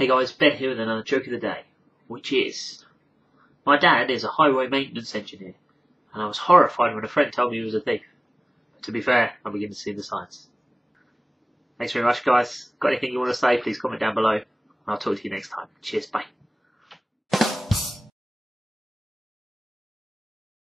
Hey guys, Ben here with another joke of the day, which is, my dad is a highway maintenance engineer, and I was horrified when a friend told me he was a thief. But to be fair, I'm beginning to see the signs. Thanks very much guys. Got anything you want to say, please comment down below, and I'll talk to you next time. Cheers, bye.